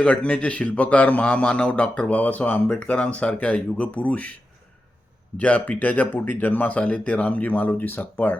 घटनेचे शिल्पकार महामानव डॉक्टर बाबासाहेब आंबेडकरांसारख्या युगपुरुष ज्या पित्याच्या पोटी जन्मास आले ते रामजी मालोजी सकपाळ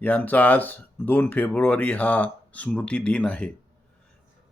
यांचा आज दोन फेब्रुवारी हा स्मृती दिन आहे.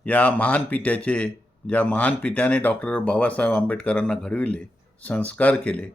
या महान पित्याचे ज्या महान पित्याने डॉक्टर बाबासाहेब आंबेडकरांना घडविले संस्कार केले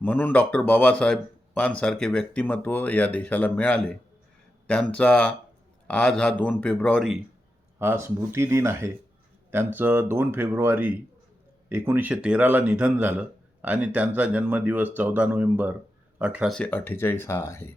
म्हणून डॉक्टर बाबासाहेबांसारखे व्यक्तिमत्व या देशाला मिळाले त्यांचा आज हा दोन फेब्रुवारी हा स्मृती दिन आहे. त्यांचं दोन फेब्रुवारी एकोणीसशे तेराला निधन झालं आणि त्यांचा जन्मदिवस चौदा नोव्हेंबर अठराशे अठ्ठेचाळीस हा आहे.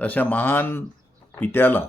अशा महान पित्याला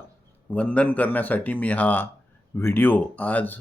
वंदन करण्यासाठी मी हा व्हिडिओ आज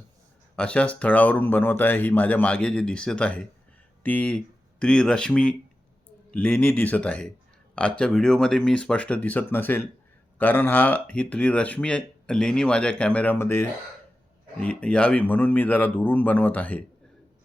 अशा स्थळावरून बनवत आहे ही माझ्या मागे जी दिसत आहे ती त्रिरश्मी लेणी दिसत आहे. आजच्या व्हिडिओमध्ये मी स्पष्ट दिसत नसेल कारण हा ही त्रिरश्मी लेणी माझ्या कॅमेऱ्यामध्ये यावी म्हणून मी जरा दुरून बनवत आहे.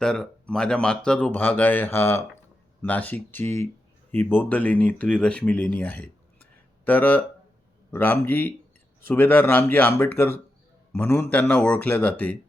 तर माझ्या मागचा जो भाग आहे हा नाशिकची ही बौद्ध लेणी त्रिरश्मी लेणी आहे. तर रामजी सुभेदार रामजी आंबेडकर म्हणून त्यांना ओळखल्या जाते.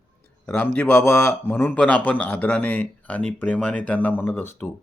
रामजी बाबा म्हणून पण आपण आदराने आणि प्रेमाने त्यांना म्हणत असतो.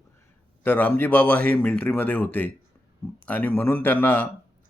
तर रामजी बाबा हे मिल्ट्रीमध्ये होते आणि म्हणून त्यांना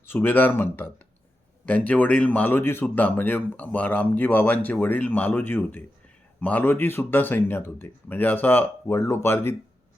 सुभेदार म्हणतात. त्यांचे वडील मालोजीसुद्धा म्हणजे रामजी बाबांचे वडील मालोजी होते. मालोजीसुद्धा सैन्यात होते. म्हणजे असा वडलोपार्जित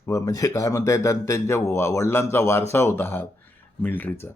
व म्हणजे काय म्हणता येतात त्यांच्या वा- वडिलांचा वारसा होता हा मिलिटरीचा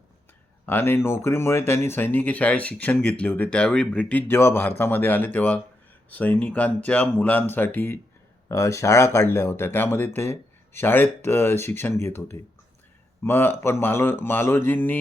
आणि नोकरीमुळे त्यांनी सैनिकी शाळेत शिक्षण घेतले होते. त्यावेळी ब्रिटिश जेव्हा भारतामध्ये आले तेव्हा सैनिकांच्या मुलांसाठी शाळा काढल्या होत्या. त्यामध्ये ते शाळेत शिक्षण घेत होते. मग पण मालो मालोजींनी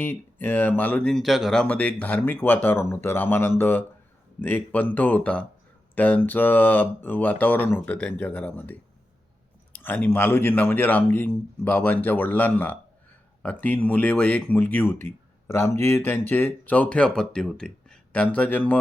मालोजींच्या घरामध्ये एक धार्मिक वातावरण होतं. रामानंद एक पंथ होता. त्यांचं वातावरण होतं त्यांच्या घरामध्ये. आणि मालोजींना म्हणजे रामजी बाबांच्या वडिलांना तीन मुले व एक मुलगी होती. रामजी हे त्यांचे चौथे अपत्य होते. त्यांचा जन्म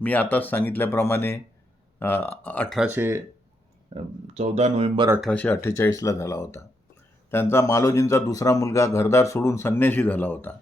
मी आताच सांगितल्याप्रमाणे अठराशे चौदा नोव्हेंबर अठराशे अठ्ठेचाळीसला झाला होता. त्यांचा मालोजींचा दुसरा मुलगा घरदार सोडून संन्याशी झाला होता.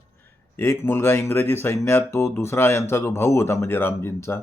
एक मुलगा इंग्रजी सैन्यात तो दुसरा यांचा जो भाऊ होता म्हणजे रामजींचा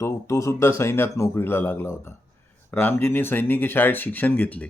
तो तो सुद्धा सैन्यात नोकरीला लागला होता. रामजींनी सैनिकी शाळेत शिक्षण घेतले.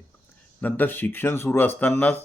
नंतर शिक्षण सुरू असतानाच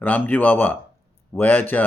रामजी बाबा वयाच्या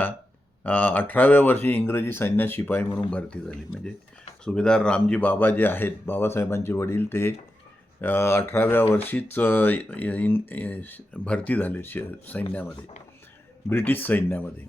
अठराव्या वर्षी इंग्रजी सैन्यात शिपाई म्हणून भरती झाली. म्हणजे सुभेदार रामजी बाबा जे आहेत बाबासाहेबांचे वडील ते अठराव्या वर्षीच इन इंग श- भरती झाले श सैन्यामध्ये ब्रिटिश सैन्यामध्ये.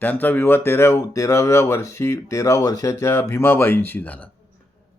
त्यांचा विवाह तेरा तेराव्या वर्षी तेरा वर्षाच्या भीमाबाईंशी झाला.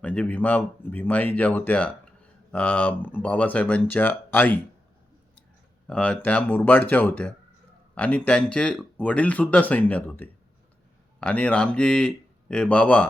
म्हणजे भीमा भीमाई ज्या होत्या बाबासाहेबांच्या आई त्या मुरबाडच्या होत्या. आणि त्यांचे वडीलसुद्धा सैन्यात होते. आणि रामजी बाबा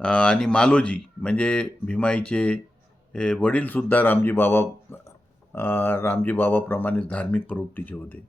आणि मालोजी म्हणजे भीमाईचे हे वडीलसुद्धा रामजी बाबा रामजी बाबाप्रमाणेच धार्मिक प्रवृत्तीचे होते.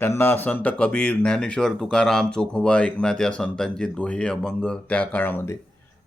त्यांना संत कबीर ज्ञानेश्वर तुकाराम चोखोबा एकनाथ या संतांचे दोहे अभंग त्या काळामध्ये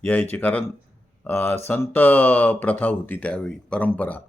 यायचे. कारण संत प्रथा होती त्यावेळी परंपरा.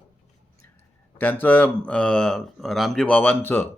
त्यांचं रामजी बाबांचं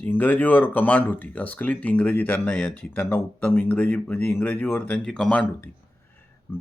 इंग्रजीवर कमांड होती. अस्खलित इंग्रजी त्यांना याची त्यांना उत्तम इंग्रजी म्हणजे इंग्रजीवर त्यांची कमांड होती.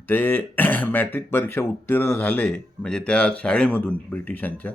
ते मॅट्रिक परीक्षा उत्तीर्ण झाले म्हणजे त्या शाळेमधून ब्रिटिशांच्या.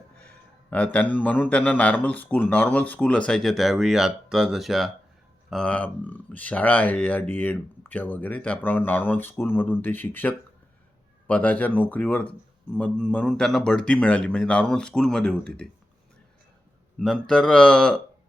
त्यां म्हणून त्यांना नॉर्मल स्कूल नॉर्मल स्कूल असायच्या त्यावेळी. आत्ता जशा शाळा आहे या डी एडच्या वगैरे त्याप्रमाणे नॉर्मल स्कूलमधून ते शिक्षक पदाच्या नोकरीवर म्हणून त्यांना बढती मिळाली म्हणजे नॉर्मल स्कूलमध्ये होते ते. नंतर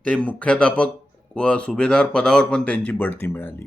ते मुख्याध्यापक व सुभेदार पदावर पण त्यांची बढती मिळाली.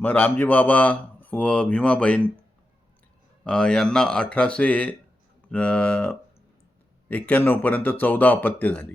मग रामजी बाबा व भीमाबहीण यांना अठराशे एक्क्याण्णवपर्यंत चौदा अपत्य झाली.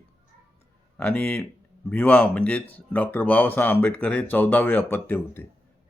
आणि भिवा म्हणजेच डॉक्टर बाबासाहेब आंबेडकर हे चौदावे अपत्य होते.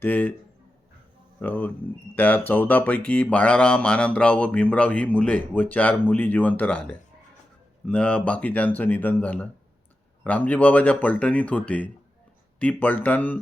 ते त्या चौदापैकी बाळाराम आनंदराव व भीमराव ही मुले व चार मुली जिवंत राहिल्या. न बाकीच्यांचं निधन झालं. रामजी बाबा ज्या पलटणीत होते ती पलटण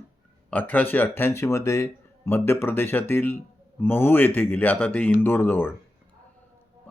अठराशे अठ्ठ्याऐंशीमध्ये मध्य प्रदेशातील महू येथे गेले. आता ते इंदोरजवळ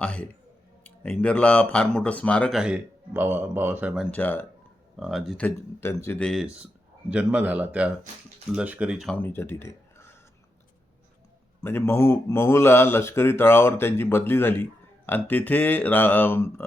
आहे. इंदोरला फार मोठं स्मारक आहे बाबा बाबासाहेबांच्या जिथे त्यांचे ते जन्म झाला त्या लष्करी छावणीच्या तिथे. म्हणजे महू महूला लष्करी तळावर त्यांची बदली झाली आणि तेथे रा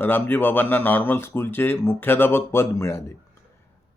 रामजी बाबांना नॉर्मल स्कूलचे मुख्याध्यापक पद मिळाले.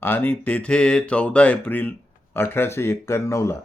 आणि तेथे चौदा एप्रिल अठराशे एक्क्याण्णवला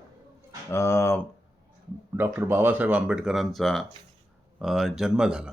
डॉक्टर बाबासाहेब आंबेडकरांचा जन्म झाला.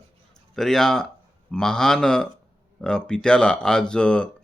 तर या महान पित्याला आज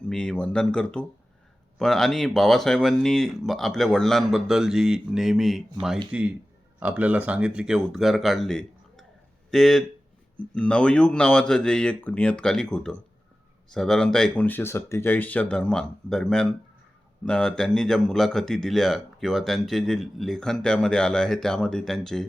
मी वंदन करतो. पण आणि बाबासाहेबांनी आपल्या वडिलांबद्दल जी नेहमी माहिती आपल्याला सांगितली किंवा उद्गार काढले ते नवयुग नावाचं जे एक नियतकालिक होतं साधारणतः एकोणीसशे सत्तेचाळीसच्या दरम्यान दरम्यान त्यांनी ज्या मुलाखती दिल्या किंवा त्यांचे जे लेखन त्यामध्ये आलं आहे त्यामध्ये त्यांचे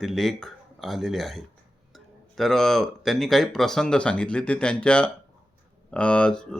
ते लेख आलेले आहेत. तर त्यांनी काही प्रसंग सांगितले ते त्यांच्या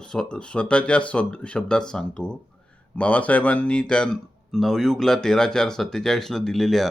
स्व स्वतःच्या शब्द शब्दात सांगतो. बाबासाहेबांनी त्या नवयुगला तेरा चार सत्तेचाळीसला दिलेल्या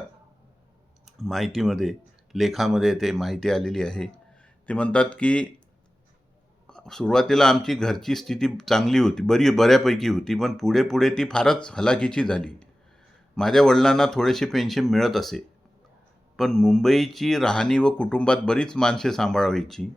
माहितीमध्ये लेखामध्ये ते माहिती आलेली आहे. ते म्हणतात की सुरुवातीला आमची घरची स्थिती चांगली होती बरी बऱ्यापैकी होती पण पुढे पुढे ती फारच हलाखीची झाली. माझ्या वडिलांना थोडेसे पेन्शन मिळत असे. पण मुंबईची राहणी व कुटुंबात बरीच माणसे सांभाळायची.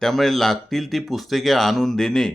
त्यामुळे लागतील ती पुस्तके आणून देणे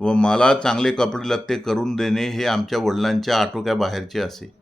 व मला चांगले कपडे लत्ते करून देणे हे आमच्या वडिलांच्या आटोक्याबाहेरचे असे.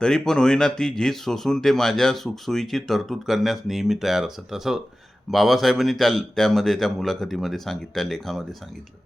तरी पण होईना ती झीज सोसून ते माझ्या सुखसोयीची तरतूद करण्यास नेहमी तयार असत. असं बाबासाहेबांनी त्या त्यामध्ये त्या मुलाखतीमध्ये सांगित त्या लेखामध्ये सांगितलं.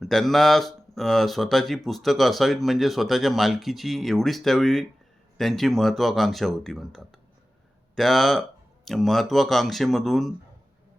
त्यांना स्वतःची पुस्तकं असावीत म्हणजे स्वतःच्या मालकीची एवढीच त्यावेळी त्यांची महत्त्वाकांक्षा होती म्हणतात. त्या महत्त्वाकांक्षेमधून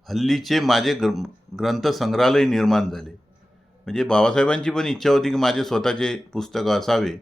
हल्लीचे माझे ग्र ग्रंथसंग्रहालय निर्माण झाले. म्हणजे बाबासाहेबांची पण इच्छा होती की माझे स्वतःचे पुस्तकं असावे.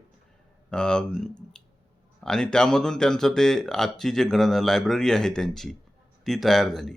आणि त्यामधून त्यांचं ते आजची जे ग्रंथ लायब्ररी आहे त्यांची ती तयार झाली.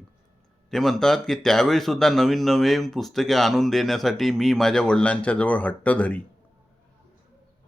ते म्हणतात की त्यावेळीसुद्धा नवीन नवीन पुस्तके आणून देण्यासाठी मी माझ्या वडिलांच्या जवळ हट्ट धरी.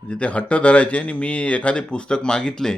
म्हणजे ते हट्ट धरायचे आणि मी एखादे पुस्तक मागितले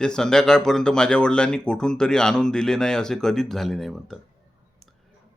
ते संध्याकाळपर्यंत माझ्या वडिलांनी कुठून तरी आणून दिले नाही असे कधीच झाले नाही म्हणतात.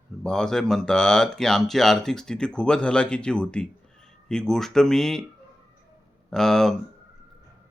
बाबासाहेब म्हणतात की आमची आर्थिक स्थिती खूपच हलाखीची होती. ही गोष्ट मी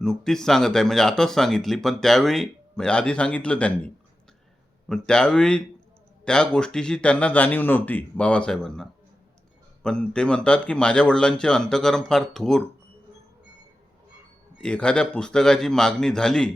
नुकतीच सांगत आहे. म्हणजे आताच सांगितली पण त्यावेळी म्हणजे आधी सांगितलं त्यांनी. पण त्यावेळी त्या गोष्टीची त्यांना जाणीव नव्हती बाबासाहेबांना. पण ते म्हणतात की माझ्या वडिलांचे अंतकरण फार थोर. एखाद्या पुस्तकाची मागणी झाली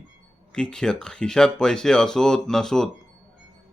की खि खिशात पैसे असोत नसोत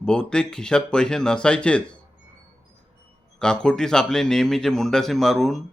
बहुतेक खिशात पैसे नसायचेच. काखोटीस आपले नेहमीचे मुंडासे मारून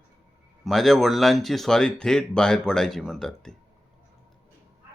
माझ्या वडिलांची स्वारी थेट बाहेर पडायची म्हणतात ते.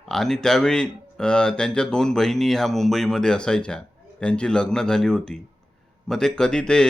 आणि त्यावेळी त्यांच्या दोन बहिणी ह्या मुंबईमध्ये असायच्या. त्यांची लग्न झाली होती. मग ते कधी ते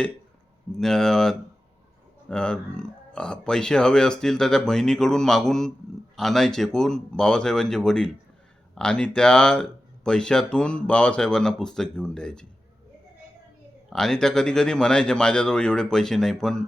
पैसे हवे असतील तर त्या बहिणीकडून मागून आणायचे. कोण? बाबासाहेबांचे वडील. आणि त्या पैशातून बाबासाहेबांना पुस्तक घेऊन द्यायचे. आणि त्या कधी कधी म्हणायचे माझ्याजवळ एवढे पैसे नाही पण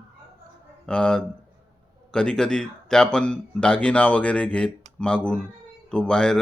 कधीकधी त्या पण दागिना वगैरे घेत मागून. तो बाहेर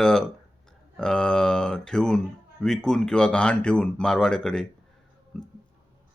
ठेवून विकून किंवा गहाण ठेवून मारवाड्याकडे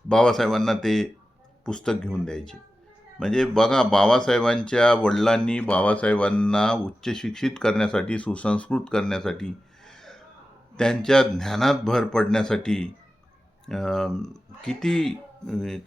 बाबासाहेबांना ते पुस्तक घेऊन द्यायचे. म्हणजे बघा बाबासाहेबांच्या वडिलांनी बाबासाहेबांना उच्च शिक्षित करण्यासाठी सुसंस्कृत करण्यासाठी त्यांच्या ज्ञानात भर पडण्यासाठी किती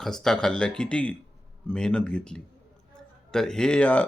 खस्ता खाल्ल्या किती मेहनत घेतली. तर हे या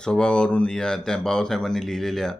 स्वभावावरून या त्या बाबासाहेबांनी लिहिलेल्या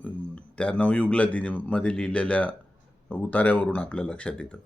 त्या नवयुगला दिनीमध्ये मध्ये लिहिलेल्या उतार्यावरून आपल्या लक्षात येतं.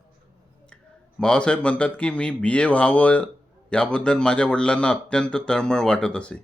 बाबासाहेब म्हणतात की मी बी ए व्हावं याबद्दल माझ्या वडिलांना अत्यंत तळमळ वाटत असे.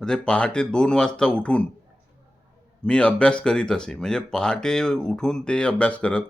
म्हणजे पहाटे दोन वाजता उठून मी अभ्यास करीत असे. म्हणजे पहाटे उठून ते अभ्यास करत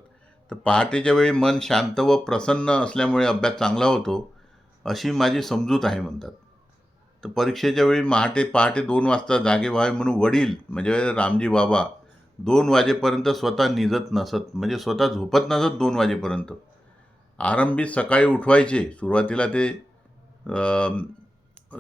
तर पहाटेच्या वेळी मन शांत व प्रसन्न असल्यामुळे अभ्यास चांगला होतो अशी माझी समजूत आहे म्हणतात. तर परीक्षेच्या वेळी पहाटे पहाटे दोन वाजता जागे व्हावे म्हणून वडील म्हणजे रामजी बाबा दोन वाजेपर्यंत स्वतः निजत नसत म्हणजे स्वतः झोपत नसत दोन वाजेपर्यंत. आरंभी सकाळी उठवायचे सुरुवातीला ते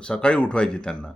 सकाळी उठवायचे त्यांना.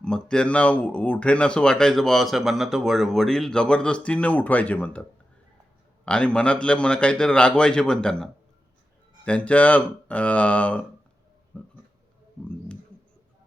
मग त्यांना उ- उठेन असं वाटायचं बाबासाहेबांना तर वड वडील जबरदस्तीनं उठवायचे म्हणतात. आणि मनातल्या मना काहीतरी रागवायचे पण त्यांना. त्यांच्या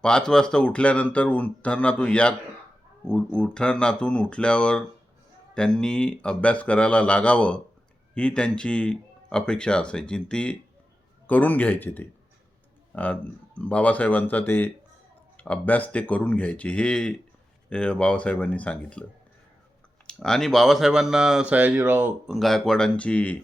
पाच वाजता उठल्यानंतर अंथरुणातून या उ उठणातून उठल्यावर त्यांनी अभ्यास करायला लागावं ही त्यांची अपेक्षा असायची. ती करून घ्यायचे ते. बाबासाहेबांचा ते अभ्यास ते करून घ्यायचे हे बाबासाहेबांनी सांगितलं. आणि बाबासाहेबांना सयाजीराव गायकवाडांची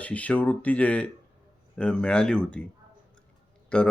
शिष्यवृत्ती जे मिळाली होती तर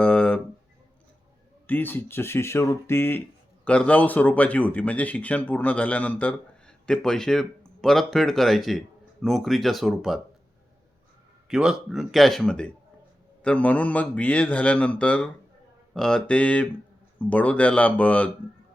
ती शिष्य शिष्यवृत्ती कर्जाऊ स्वरूपाची होती. म्हणजे शिक्षण पूर्ण झाल्यानंतर ते पैसे परतफेड करायचे नोकरीच्या स्वरूपात किंवा कॅशमध्ये तर म्हणून मग बी ए झाल्यानंतर ते बडोद्याला ब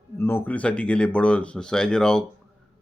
नोकरीसाठी गेले. बडो सयाजीराव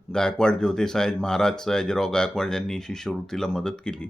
गायकवाड जे होते साय महाराज सयाजीराव गायकवाड यांनी शिष्यवृत्तीला मदत केली.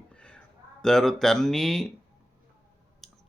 तर त्यांनी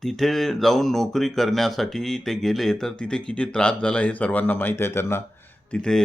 तिथे जाऊन नोकरी करण्यासाठी ते गेले तर तिथे किती त्रास झाला हे सर्वांना माहीत आहे त्यांना. तिथे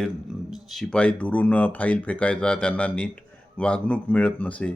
शिपाई दुरून फाईल फेकायचा त्यांना नीट वागणूक मिळत नसे.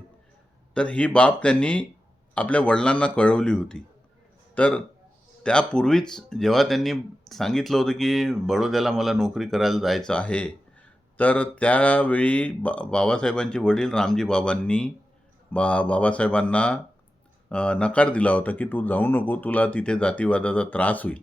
तर ही बाब त्यांनी आपल्या वडिलांना कळवली होती. तर त्यापूर्वीच जेव्हा त्यांनी सांगितलं होतं की बडोद्याला मला नोकरी करायला जायचं आहे तर त्यावेळी बा बाबासाहेबांचे वडील रामजी बाबांनी बा बाबासाहेबांना नकार दिला होता की तू जाऊ नको तुला तिथे जातीवादाचा त्रास होईल.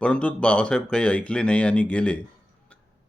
परंतु बाबासाहेब काही ऐकले नाही आणि गेले.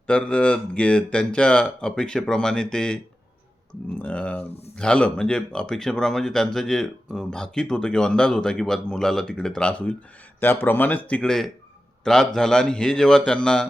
तर गे त्यांच्या अपेक्षेप्रमाणे ते झालं. म्हणजे अपेक्षेप्रमाणे त्यांचं जे भाकीत होतं किंवा अंदाज होता की बा मुलाला तिकडे त्रास होईल त्याप्रमाणेच तिकडे त्रास झाला. आणि हे जेव्हा त्यांना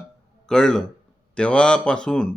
कळलं तेव्हापासून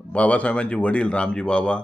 बाबासाहेबांचे वडील रामजी बाबा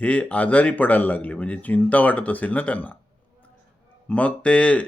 हे आजारी पडायला लागले म्हणजे चिंता वाटत असेल ना त्यांना. मग ते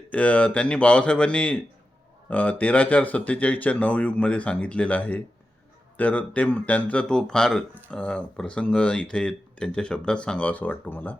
त्यांनी बाबासाहेबांनी तेरा चार सत्तेचाळीसच्या नवयुगमध्ये सांगितलेलं आहे. तर ते त्यांचा तो फार प्रसंग इथे त्यांच्या शब्दात सांगावा असं वाटतो मला.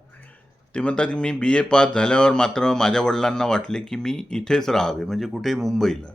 ते म्हणतात की मी बी ए पास झाल्यावर मात्र माझ्या वडिलांना वाटले की मी इथेच राहावे म्हणजे कुठेही मुंबईला.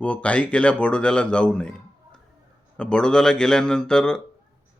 व काही केल्या बडोद्याला जाऊ नये. बडोद्याला गेल्यानंतर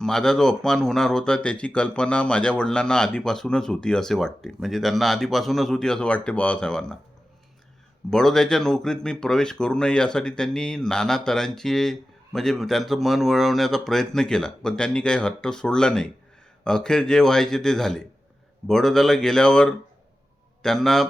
माझा जो अपमान होणार होता त्याची कल्पना माझ्या वडिलांना आधीपासूनच होती असे वाटते. म्हणजे त्यांना आधीपासूनच होती असं वाटते बाबासाहेबांना बडोद्याच्या नोकरीत मी प्रवेश करू नये यासाठी त्यांनी नाना तऱ्हांची म्हणजे त्यांचं मन वळवण्याचा प्रयत्न केला पण त्यांनी काही हट्ट सोडला नाही. अखेर जे व्हायचे ते झाले. बडोद्याला गेल्यावर त्यांना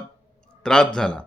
त्रास झाला.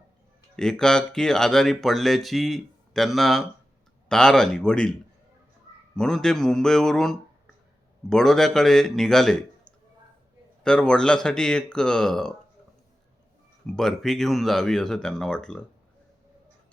एकाकी आजारी पडल्याची त्यांना तार आली वडील. म्हणून ते मुंबईवरून बडोद्याकडे निघाले तर वडिलासाठी एक बर्फी घेऊन जावी असं त्यांना वाटलं.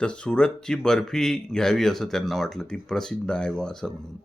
तर सुरतची बर्फी घ्यावी असं त्यांना वाटलं ती प्रसिद्ध आहे बा असं म्हणून.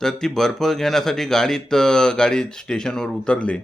तर ती बर्फ घेण्यासाठी गाडीत गाडी स्टेशनवर उतरले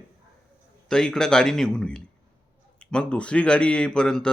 तर इकडं गाडी निघून गेली. मग दुसरी गाडी येईपर्यंत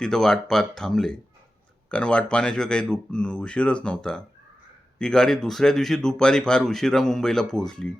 तिथं वाट पाहत थांबले. कारण वाट पाहण्याशिवाय काही दु उशीरच नव्हता. ती गाडी दुसऱ्या दिवशी दुपारी फार उशिरा मुंबईला पोहोचली.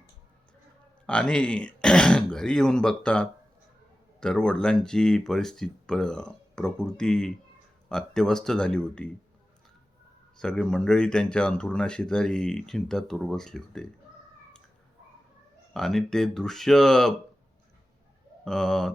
आणि घरी येऊन बघतात तर वडिलांची परिस्थिती प्र प्रकृती अत्यवस्थ झाली होती. सगळी मंडळी त्यांच्या अंथरुणा शेजारी चिंतातूर बसले होते. आणि ते दृश्य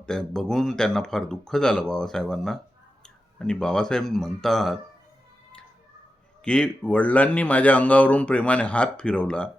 त्या बघून त्यांना फार दुःख झालं बाबासाहेबांना. आणि बाबासाहेब म्हणतात की वडिलांनी माझ्या अंगावरून प्रेमाने हात फिरवला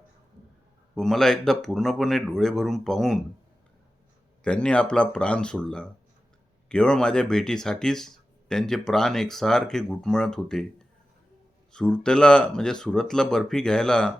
व मला एकदा पूर्णपणे डोळे भरून पाहून त्यांनी आपला प्राण सोडला. केवळ माझ्या भेटीसाठीच त्यांचे प्राण एकसारखे घुटमळत होते. सुरतेला म्हणजे सुरतला बर्फी घ्यायला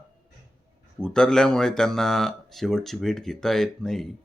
उतरल्यामुळे त्यांना शेवटची भेट घेता येत नाही.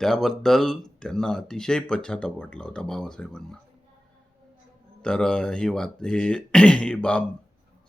त्याबद्दल त्यांना अतिशय पश्चाताप वाटला होता बाबासाहेबांना. तर ही वात हे ही बाब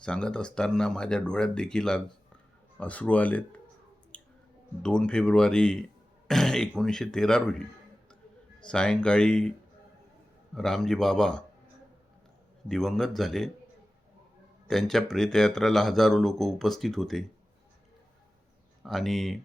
सांगत असताना माझ्या डोळ्यात देखील आज अश्रू आलेत. दोन फेब्रुवारी एकोणीसशे तेरा रोजी सायंकाळी रामजी बाबा दिवंगत झाले. त्यांच्या प्रेतयात्रेला हजारो लोक उपस्थित होते. आणि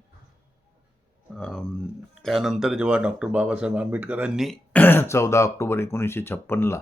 त्यानंतर जेव्हा डॉक्टर बाबासाहेब आंबेडकरांनी चौदा ऑक्टोबर एकोणीसशे छप्पनला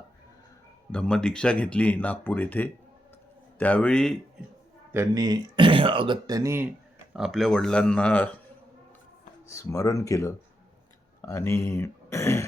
धम्मदीक्षा घेतली नागपूर येथे. त्यावेळी त्यांनी अगत्यांनी आपल्या वडिलांना स्मरण केलं आणि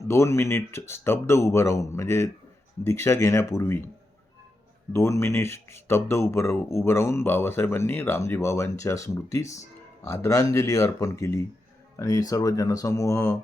दोन मिनिट स्तब्ध उभं राहून म्हणजे दीक्षा घेण्यापूर्वी दोन मिनिट स्तब्ध उभं उभं राहून बाबासाहेबांनी रामजी बाबांच्या स्मृतीस आदरांजली अर्पण केली. आणि सर्व जनसमूह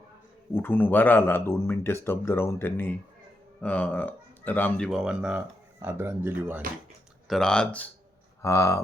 उठून उभा राहिला. दोन मिनटे स्तब्ध राहून त्यांनी रामजी बाबांना आदरांजली वाहिली. तर आज हा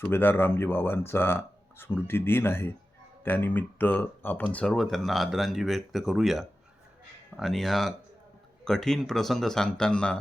सुभेदार रामजी बाबांचा स्मृती दिन आहे. त्यानिमित्त आपण सर्व त्यांना आदरांजली व्यक्त करूया. आणि हा कठीण प्रसंग सांगताना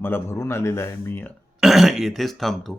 मला भरून आलेला आहे. मी येथेच थांबतो.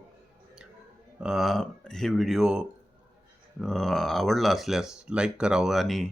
हे व्हिडिओ आवडला असल्यास लाईक करावं आणि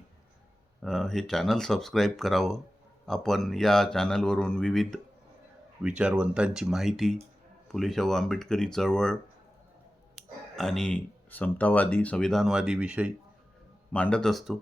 हे चॅनल सबस्क्राईब करावं. आपण या चॅनलवरून विविध विचारवंतांची माहिती फुले शाहू आंबेडकरी चळवळ आणि समतावादी संविधानवादी विषय मांडत असतो.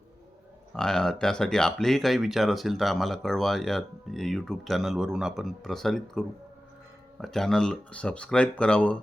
त्यासाठी आपलेही काही विचार असेल तर आम्हाला कळवा. या यूट्यूब चॅनलवरून आपण प्रसारित करू. चॅनल सबस्क्राईब करावं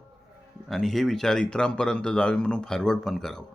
आणि हे विचार इतरांपर्यंत जावे म्हणून फॉरवर्ड पण करावं.